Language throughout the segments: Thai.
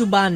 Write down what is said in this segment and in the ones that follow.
ปัจจุบัน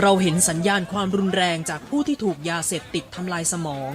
เราเห็นสัญญาณความรุนแรงจากผู้ที่ถูกยาเสพติดทำลายสมอง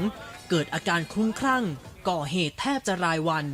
เกิดอาการคลุ้มคลั่ง ก่อเหตุแทบจะรายวัน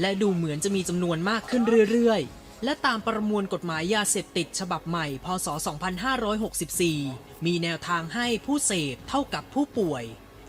และดูเหมือนจะมีจำนวนมากขึ้นเรื่อยๆ และตามประมวลกฎหมายยาเสพติดฉบับใหม่ พศ 2564 มีแนวทางให้ผู้เสพเท่ากับผู้ป่วย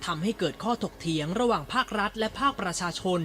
ทำให้เกิดข้อถกเถียงระหว่างภาครัฐและภาคประชาชน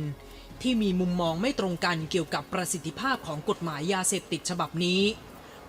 ที่มีมุมมองไม่ตรงกันเกี่ยวกับประสิทธิภาพของกฎหมายยาเสพติดฉบับนี้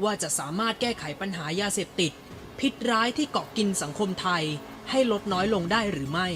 ว่าจะสามารถแก้ไขปัญหายาเสพติด พิษร้ายที่เกาะกินสังคมไทยให้ลดน้อยลงได้หรือไม่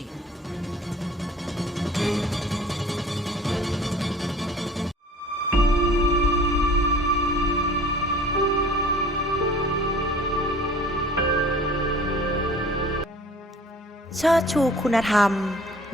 เชิดชูคุณธรรม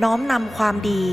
น้อมนำความดี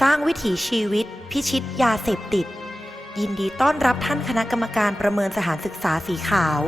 สร้างวิถีชีวิต พิชิตยาเสพติด ยินดีต้อนรับท่านคณะกรรมการประเมินสถานศึกษาสีขาว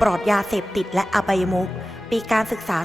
ปลอดยาเสพติดและอบายมุขปีการศึกษา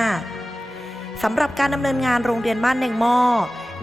2565 สำหรับการดำเนินงานโรงเรียนบ้านแดงหม้อ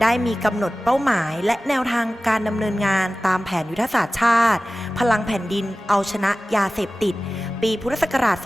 ได้มีกำหนดเป้าหมายและแนวทางการดำเนินงานตามแผนยุทธศาสตร์ชาติ พลังแผ่นดินเอาชนะยาเสพติด ปีพุทธศักราช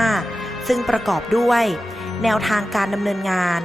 2565 ซึ่งประกอบด้วย แนวทางการดำเนินงาน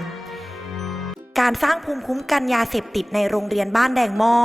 การสร้างภูมิคุ้มกันยาเสพติดในโรงเรียนบ้านแดงหม้อ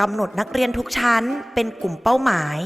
กำหนดนักเรียนทุกชั้นเป็นกลุ่มเป้าหมาย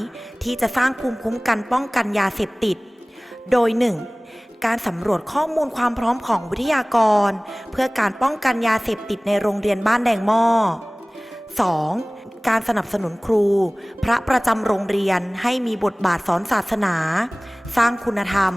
ที่จะสร้างภูมิคุ้มกันป้องกันยาเสพติด โดย 1. การสำรวจข้อมูลความพร้อมของวิทยากร เพื่อการป้องกันยาเสพติดในโรงเรียนบ้านแดงหม้อ 2. การสนับสนุนครู พระประจำโรงเรียนให้มีบทบาทสอนศาสนา สร้างคุณธรรม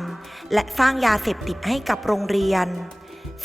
และสร้างยาเสพติดให้กับโรงเรียน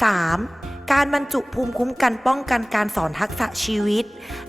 3. การบรรจุภูมิคุ้มกันป้องกันการสอนทักษะชีวิต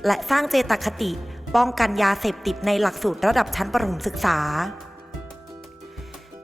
และสร้างเจตคติป้องกันยาเสพติดในหลักสูตรระดับชั้นประถมศึกษา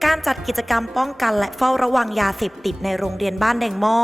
การจัดกิจกรรมป้องกันและเฝ้าระวังยาเสพติดในโรงเรียนบ้านแดงหม้อ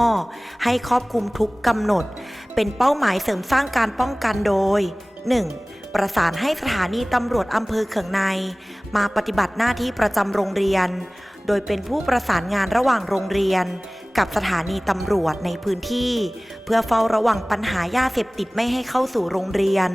ให้ครอบคลุมทุกกำหนด เป็นเป้าหมายเสริมสร้างการป้องกันโดย 1. ประสานให้สถานีตำรวจอำเภอเขืองใน มาปฏิบัติหน้าที่ประจำโรงเรียน โดยเป็นผู้ประสานงานระหว่างโรงเรียน กับสถานีตำรวจในพื้นที่ เพื่อเฝ้าระวังปัญหายาเสพติดไม่ให้เข้าสู่โรงเรียน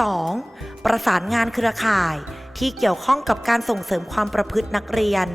2. ประสานงานเครือข่ายที่เกี่ยวข้องกับการส่งเสริมความประพฤตินักเรียน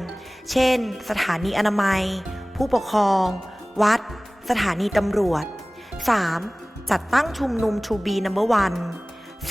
เช่น สถานีอนามัย ผู้ปกครอง วัด สถานีตำรวจ 3. จัดตั้งชุมนุมชูบีนัมเบอร์วัน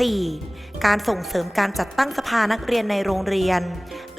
4. การส่งเสริมการจัดตั้งสภานักเรียนในโรงเรียน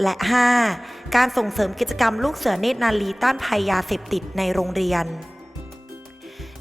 และ 5. การส่งเสริมกิจกรรมลูกเสือเนตรนารีต้านภัยยาเสพติดในโรงเรียน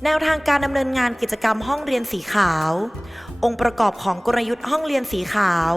แนวทางการดำเนินงานกิจกรรมห้องเรียนสีขาว องค์ประกอบของกลยุทธ์ห้องเรียนสีขาว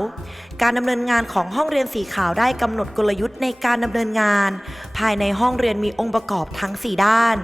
การดำเนินงานของห้องเรียนสีขาวได้กำหนดกลยุทธ์ในการดำเนินงาน ภายในห้องเรียนมีองค์ประกอบทั้ง 4 ด้าน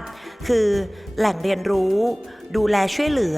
คือ แหล่งเรียนรู้ ดูแลช่วยเหลือ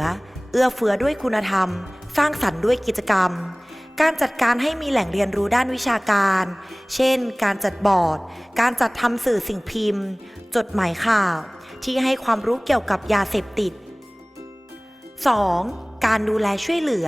เอื้อเฟื้อด้วยคุณธรรม สร้างสรรค์ด้วยกิจกรรม การจัดการให้มีแหล่งเรียนรู้ด้านวิชาการ เช่น การจัดบอร์ด การจัดทำสื่อสิ่งพิมพ์ จดหมายข่าว ที่ให้ความรู้เกี่ยวกับยาเสพติด 2. การดูแลช่วยเหลือ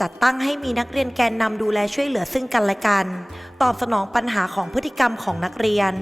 จัดตั้งให้มีนักเรียนแกนนำดูแลช่วยเหลือซึ่งกันและกัน ตอบสนองปัญหาของพฤติกรรมของนักเรียน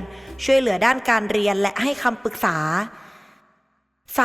ช่วยเหลือด้านการเรียนและให้คำปรึกษา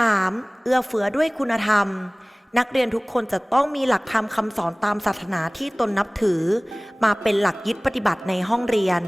3. เอื้อเฟื้อด้วยคุณธรรม นักเรียนทุกคนจะต้องมีหลักธรรมคำสอนตามศาสนาที่ตนนับถือ มาเป็นหลักยึดปฏิบัติในห้องเรียน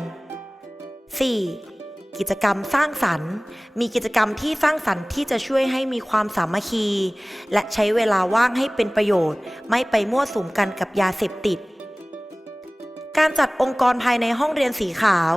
4. กิจกรรมสร้างสรรค์ มีกิจกรรมที่สร้างสรรค์ที่จะช่วยให้มีความสามัคคี และใช้เวลาว่างให้เป็นประโยชน์ ไม่ไปมั่วสุมกันกับยาเสพติด การจัดองค์กรภายในห้องเรียนสีขาว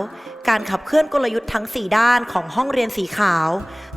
การขับเคลื่อนกลยุทธ์ทั้ง 4 ด้านของห้องเรียนสีขาว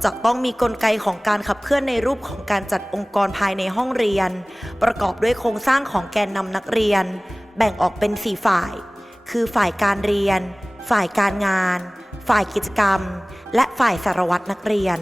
จะต้องมีกลไกของการขับเคลื่อนในรูปของการจัดองค์กรภายในห้องเรียน ประกอบด้วยโครงสร้างของแกนนำนักเรียน แบ่งออกเป็น 4 ฝ่าย คือฝ่ายการเรียน ฝ่ายการงาน ฝ่ายกิจกรรม และฝ่ายสารวัตรนักเรียน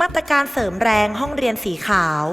มาตรการเสริมแรงห้องเรียนสีขาว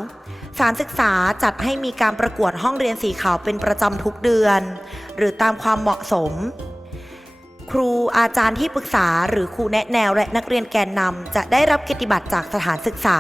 สารศึกษาจัดให้มีการประกวดห้องเรียนสีขาวเป็นประจำทุกเดือน หรือตามความเหมาะสม ครูอาจารย์ที่ปรึกษาหรือครูแนะแนวและนักเรียนแกนนำจะได้รับเกียรติบัตรจากสถานศึกษา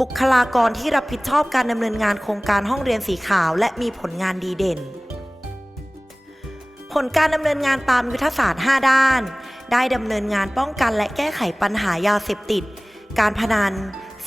บุคลากรที่รับผิดชอบการดำเนินงานโครงการห้องเรียนสีขาวและมีผลงานดีเด่น ผลการดำเนินงานตามยุทธศาสตร์ 5 ด้าน ได้ดำเนินงานป้องกันและแก้ไขปัญหายาเสพติด การพนัน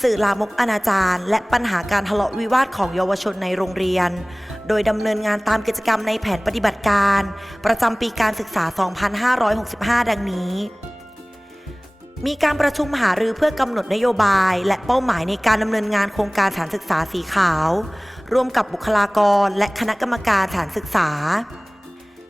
สื่อลามกอนาจารและปัญหาการทะเลาะวิวาทของเยาวชนในโรงเรียน โดยดำเนินงานตามกิจกรรมในแผนปฏิบัติการ ประจำปีการศึกษา 2565 ดังนี้ มีการประชุมหารือเพื่อกำหนดนโยบาย และเป้าหมายในการดำเนินงานโครงการสถานศึกษาสีขาว ร่วมกับบุคลากร และคณะกรรมการสถานศึกษา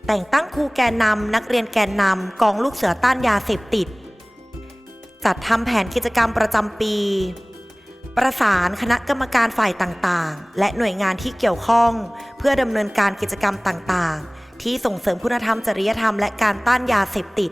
แต่งตั้งครูแกนนำนักเรียนแกนนำกองลูกเสือต้านยาเสพติดจัดทำแผนกิจกรรมประจำปี ประสานคณะกรรมการฝ่ายต่างๆ และหน่วยงานที่เกี่ยวข้อง เพื่อดำเนินการกิจกรรมต่างๆ ที่ส่งเสริมคุณธรรมจริยธรรมและการต้านยาเสพติด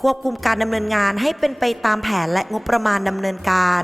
ควบคุมการดำเนินงานให้เป็นไปตามแผนและงบประมาณดำเนินการ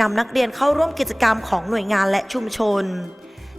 นำนักเรียนเข้าร่วมกิจกรรมของหน่วยงานและชุมชน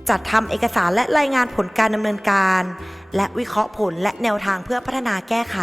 จัดทำเอกสารและรายงานผลการดำเนินการ และวิเคราะห์ผลและแนวทางเพื่อพัฒนาแก้ไข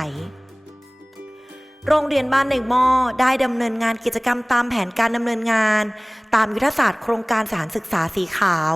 โรงเรียนบ้านในหม้อได้ดำเนินงานกิจกรรมตามแผนการดำเนินงาน ตามยุทธศาสตร์โครงการสานศึกษาสีขาว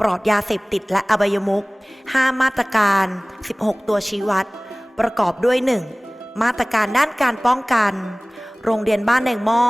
ปลอดยาเสพติดและอบายมุข5มาตรการ 16 ตัวชี้วัด ประกอบด้วย 1. มาตรการด้านการป้องกัน โรงเรียนบ้านแดงหม้อ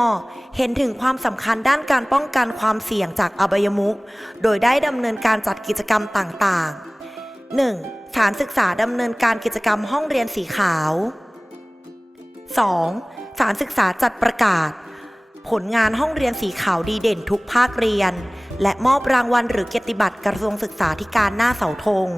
เห็นถึงความสำคัญด้านการป้องกันความเสี่ยงจากอบายมุขโดยได้ดำเนินการจัดกิจกรรมต่างๆ 1. สถานศึกษาดำเนินการกิจกรรมห้องเรียนสีขาว 2. สารศึกษาจัดประกาศ ผลงานห้องเรียนสีขาวดีเด่นทุกภาคเรียน และมอบรางวัลหรือเกียรติบัตรกระทรวงศึกษาธิการหน้าเสาธง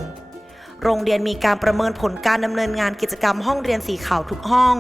โรงเรียนมีการประเมินผลการดำเนินงานกิจกรรมห้องเรียนสีขาวทุกห้อง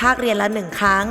ภาคเรียนละหนึ่งครั้ง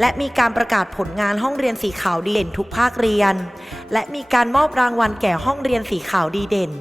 และมีการประกาศผลงานห้องเรียนสีขาวดีเด่นทุกภาคเรียน และมีการมอบรางวัลแก่ห้องเรียนสีขาวดีเด่น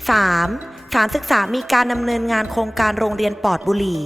3. สารศึกษามีการดำเนินงานโครงการโรงเรียนปลอดบุหรี่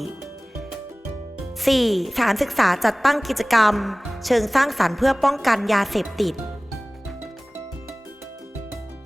4. สถานศึกษาจัดตั้งกิจกรรม เชิงสร้างสรรค์เพื่อป้องกันยาเสพติด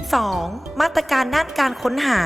2. มาตรการด้านการค้นหา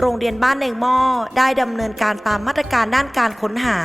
โรงเรียนบ้านในหม้อได้ดำเนินการตามมาตรการด้านการค้นหา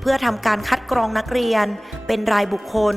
เพื่อทำการคัดกรองนักเรียน เป็นรายบุคคล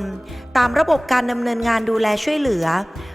ตามระบบการดำเนินงานดูแลช่วยเหลือ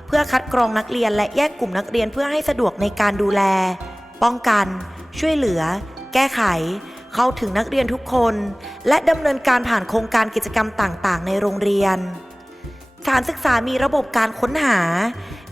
เพื่อคัดกรองนักเรียนและแยกกลุ่มนักเรียนเพื่อให้สะดวกในการดูแล ป้องกัน ช่วยเหลือ แก้ไข เข้าถึงนักเรียนทุกคน และดำเนินการผ่านโครงการกิจกรรมต่าง ๆ ในโรงเรียน สถานศึกษามีระบบการค้นหา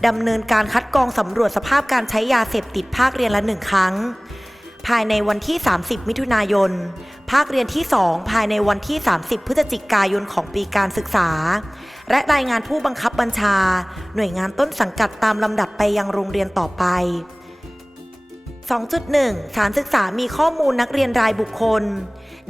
ดำเนินการคัดกรองสำรวจสภาพการใช้ยาเสพติดภาคเรียนละหนึ่งครั้ง ภายในวันที่ 30 มิถุนายน ภาคเรียนที่ 2 ภายในวันที่ 30 พฤศจิกายนของปีการศึกษา และรายงานผู้บังคับบัญชา หน่วยงานต้นสังกัดตามลำดับไปยังโรงเรียนต่อไป 2.1สถานศึกษามีข้อมูลนักเรียนรายบุคคล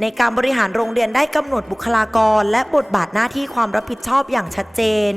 ในการบริหารโรงเรียนได้กำหนดบุคลากร และบทบาทหน้าที่ความรับผิดชอบอย่างชัดเจน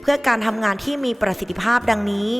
เพื่อการทำงานที่มีประสิทธิภาพดังนี้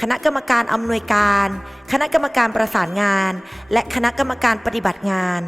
คณะกรรมการอำนวยการ คณะกรรมการประสานงาน และคณะกรรมการปฏิบัติงาน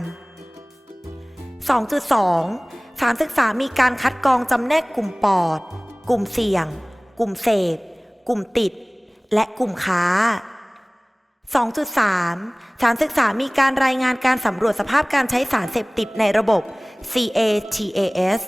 2.2สถานศึกษามีการคัดกรองจำแนกกลุ่มปอด กลุ่มเสี่ยง กลุ่มเสพ กลุ่มติด และกลุ่มค้า 2.3 สารศึกษามีการรายงานการสำรวจสภาพการใช้สารเสพติดในระบบ CATAS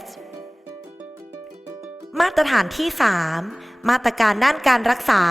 มาตรฐานที่ 3 มาตรการด้านการรักษา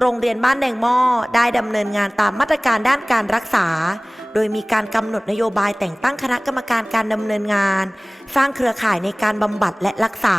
โรงเรียนบ้านแดงหม้อได้ดำเนินงานตามมาตรการด้านการรักษา โดยมีการกำหนดนโยบายแต่งตั้งคณะกรรมการการดำเนินงาน สร้างเครือข่ายในการบำบัดและรักษา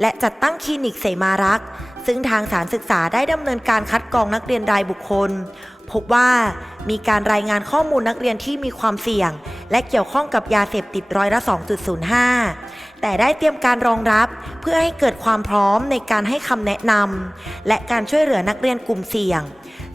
และจัดตั้งคลินิกเสมารักษ์ซึ่งทางสารศึกษาได้ดำเนินการคัดกรองนักเรียนรายบุคคล พบว่ามีการรายงานข้อมูลนักเรียนที่มีความเสี่ยง และเกี่ยวข้องกับยาเสพติดร้อยละ 2.05 แต่ได้เตรียมการรองรับเพื่อให้เกิดความพร้อมในการให้คำแนะนำและการช่วยเหลือนักเรียนกลุ่มเสี่ยง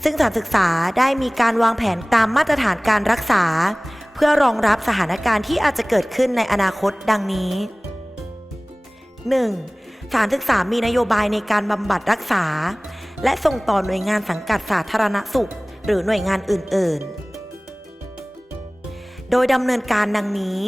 ซึ่งสถานศึกษาได้มีการวางแผนตามมาตรฐานการรักษา เพื่อรองรับสถานการณ์ที่อาจจะเกิดขึ้นในอนาคตดังนี้ 1. สถานศึกษามีนโยบายในการบำบัดรักษา และส่งต่อหน่วยงานสังกัดสาธารณสุข หรือหน่วยงานอื่น ๆ โดยดำเนินการดังนี้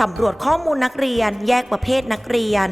สำรวจข้อมูลนักเรียนแยกประเภทนักเรียน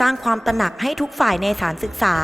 สร้างความตระหนักให้ทุกฝ่ายในสถารศึกษา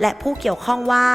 และผู้เกี่ยวข้องว่า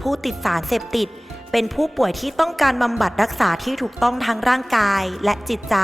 ผู้ติดสารเสพติด เป็นผู้ป่วยที่ต้องการบำบัดรักษาที่ถูกต้องทั้งร่างกายและจิตใจ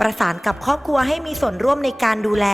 ประสานกับครอบครัวให้มีส่วนร่วมในการดูแล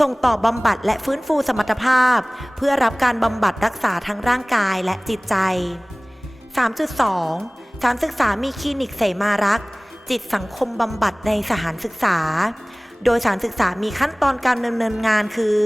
ส่งต่อบำบัดและฟื้นฟูสมรรถภาพ เพื่อรับการบำบัดรักษาทั้งร่างกายและจิตใจ 3.2 สารศึกษามีคลินิกเสมารักษ์จิตสังคมบำบัดในสถานศึกษา โดยสารศึกษามีขั้นตอนการดำเนินงานคือ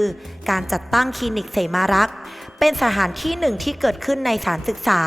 การจัดตั้งคลินิกเสมารักษ์เป็นสถานที่หนึ่งที่เกิดขึ้นในสถานศึกษา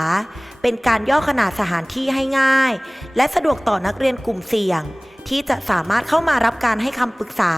เป็นการย่อขนาดสถานที่ให้ง่าย และสะดวกต่อนักเรียนกลุ่มเสี่ยง ที่จะสามารถเข้ามารับการให้คำปรึกษา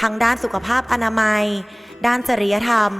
ทั้งด้านสุขภาพอนามัย ด้านจริยธรรม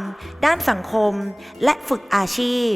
ด้านสังคม และฝึกอาชีพ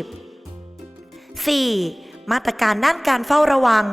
4. มาตรการด้านการเฝ้าระวัง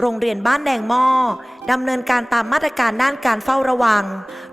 โรงเรียนบ้านแดงหม้อดำเนินการตามมาตรการด้านการเฝ้าระวัง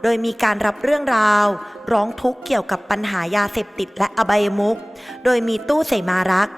โดยมีการรับเรื่องราว ร้องทุกข์เกี่ยวกับปัญหายาเสพติดและอบายมุขโดยมีตู้เสมารักษ์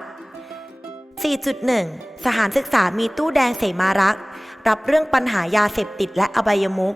4.1 สถานศึกษามีตู้แดงเสมารักษ์รับเรื่องปัญหายาเสพติดและอบายมุข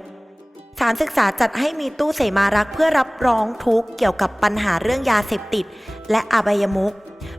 สถานศึกษาจัดให้มีตู้เสมารักษ์เพื่อรับร้องทุกข์เกี่ยวกับปัญหาเรื่องยาเสพติด และอบายมุข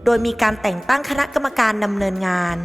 โดยมีการแต่งตั้งคณะกรรมการดำเนินงาน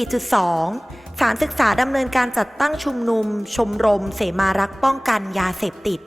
4.2 สารศึกษาดำเนินการจัดตั้งชุมนุม ชมรม เสมารักป้องกันยาเสพติด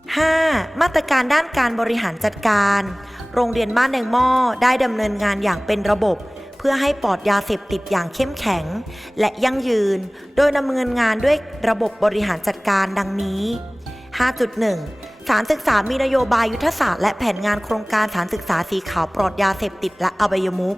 5. มาตรการด้านการบริหารจัดการ โรงเรียนบ้านแดงหม้อได้ดำเนินงานอย่างเป็นระบบ เพื่อให้ปลอดยาเสพติดอย่างเข้มแข็ง และยั่งยืน โดยดำเนินงานด้วยระบบบริหารจัดการดังนี้ 5.1 สารศึกษามีนโยบายยุทธศาสตร์และแผนงานโครงการสารศึกษาสีขาวปลอดยาเสพติดและอบายมุก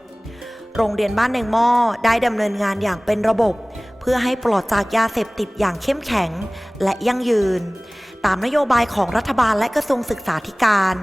โรงเรียนบ้านแดงหม้อได้ดำเนินงานอย่างเป็นระบบ เพื่อให้ปลอดจากยาเสพติดอย่างเข้มแข็งและยั่งยืน ตามนโยบายของรัฐบาลและกระทรวงศึกษาธิการ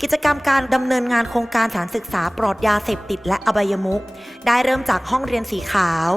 กิจกรรมการดำเนินงานโครงการสารศึกษาปลอดยาเสพติดและอบายมุขได้เริ่มจากห้องเรียนสีขาว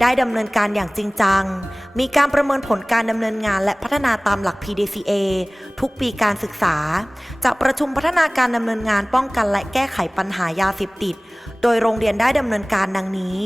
ได้ดำเนินการอย่างจริงจัง มีการประเมินผลการดำเนินงานและพัฒนาตามหลัก PDCA ทุกปีการศึกษา จะประชุมพัฒนาการดำเนินงานป้องกันและแก้ไขปัญหายาเสพติด โดยโรงเรียนได้ดำเนินการดังนี้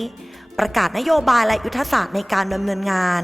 ประกาศนโยบายและยุทธศาสตร์ในการดำเนินงาน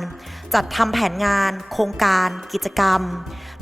จัดทำแผนงาน โครงการ กิจกรรม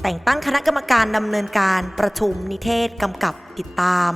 แต่งตั้งคณะกรรมการดำเนินการประชุมนิเทศกำกับติดตาม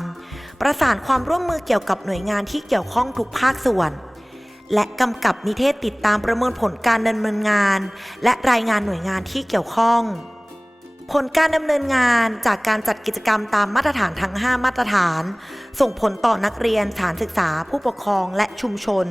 ประสานความร่วมมือเกี่ยวกับหน่วยงานที่เกี่ยวข้องทุกภาคส่วน และกำกับนิเทศติดตามประเมินผลการดำเนินงาน และรายงานหน่วยงานที่เกี่ยวข้อง ผลการดำเนินงานจากการจัดกิจกรรมตามมาตรฐานทั้ง 5 มาตรฐาน ส่งผลต่อนักเรียนสถานศึกษาผู้ปกครองและชุมชน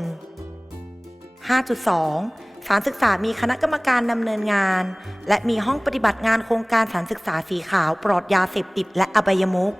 5.2 สถานศึกษามีคณะกรรมการดำเนินงาน และมีห้องปฏิบัติงานโครงการสถานศึกษาสีขาวปลอดยาเสพติดและอบายมุข5.3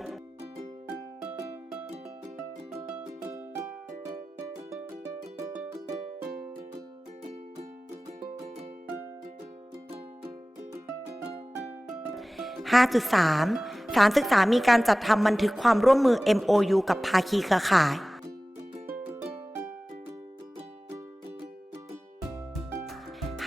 สารศึกษามีการจัดทำบันทึกความร่วมมือ MOU กับภาคีเครือข่าย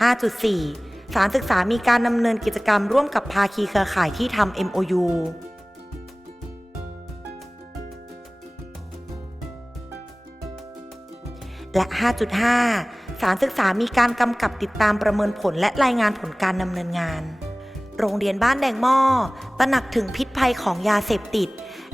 5.4 สารศึกษามีการดำเนินกิจกรรมร่วมกับภาคีเครือข่ายที่ทำ MOU และ 5.5 สารศึกษามีการกำกับติดตามประเมินผลและรายงานผลการดำเนินงาน โรงเรียนบ้านแดงหม้อตระหนักถึงพิษภัยของยาเสพติด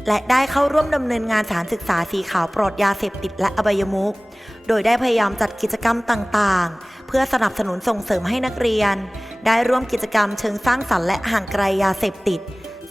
และได้เข้าร่วมดำเนินงานสารศึกษาสีขาวปลอดยาเสพติดและอบายมุข โดยได้พยายามจัดกิจกรรมต่างๆ เพื่อสนับสนุนส่งเสริมให้นักเรียน ได้ร่วมกิจกรรมเชิงสร้างสรรค์และห่างไกลยาเสพติด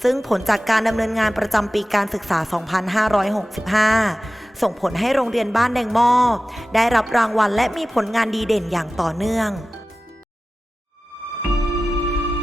ซึ่งผลจากการดำเนินงานประจำปีการศึกษา 2565 ส่งผลให้โรงเรียนบ้านแดงหม้อได้รับรางวัลและมีผลงานดีเด่นอย่างต่อเนื่อง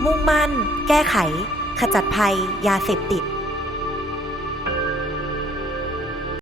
มุ่งมั่น แก้ไข ขจัดภัย ยาเสพติด